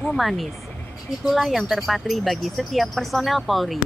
humanis. Itulah yang terpatri bagi setiap personel Polri.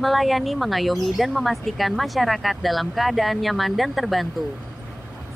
Melayani, mengayomi dan memastikan masyarakat dalam keadaan nyaman dan terbantu.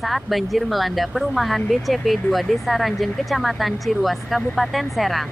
Saat banjir melanda perumahan BCP 2 Desa Ranjeng Kecamatan Ciruas Kabupaten Serang,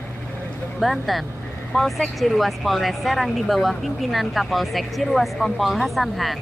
Banten, Polsek Ciruas Polres Serang di bawah pimpinan Kapolsek Ciruas Kompol Hasan Han,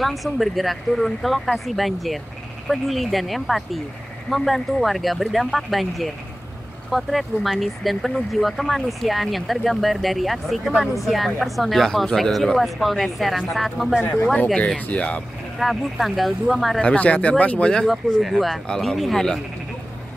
langsung bergerak turun ke lokasi banjir, peduli dan empati, membantu warga berdampak banjir. Potret humanis dan penuh jiwa kemanusiaan yang tergambar dari aksi kemanusiaan personel Ya, Polsek. Ciruas Polres Serang saat membantu Oke, warganya. siap. Rabu tanggal 2 Maret tahun sehat ya, semuanya? 2022, Sehat. dini hari.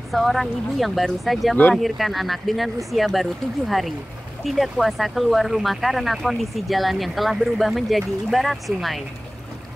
Seorang ibu yang baru saja Gun? melahirkan anak dengan usia baru tujuh hari. Tidak kuasa keluar rumah karena kondisi jalan yang telah berubah menjadi ibarat sungai.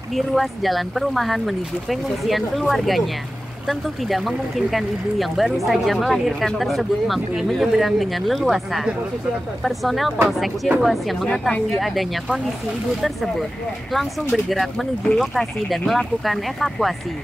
Di ruas jalan perumahan menuju pengungsian keluarganya. Tentu tidak memungkinkan ibu yang baru saja melahirkan tersebut mampu menyeberang dengan leluasa. Personel Polsek Ciruas yang mengetahui adanya kondisi ibu tersebut, langsung bergerak menuju lokasi dan melakukan evakuasi.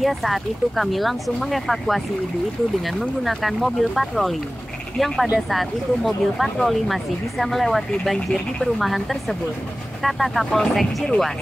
Iya saat itu kami langsung mengevakuasi ibu itu dengan menggunakan mobil patroli. Yang pada saat itu mobil patroli masih bisa melewati banjir di perumahan tersebut, kata Kapolsek Ciruas.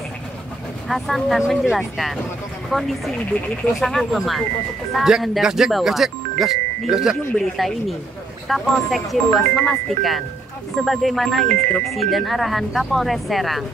Hasan Khan menjelaskan, kondisi ibu itu sangat lemah saat Jack, hendak gas, Jack, dibawa. gas, Jack, gas, Di gas, ujung berita ini, Kapolsek Ciruas memastikan, sebagaimana instruksi dan arahan Kapolres Serang,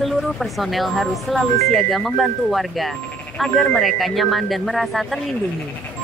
seluruh personel harus selalu siaga membantu warga, agar mereka nyaman dan merasa terlindungi.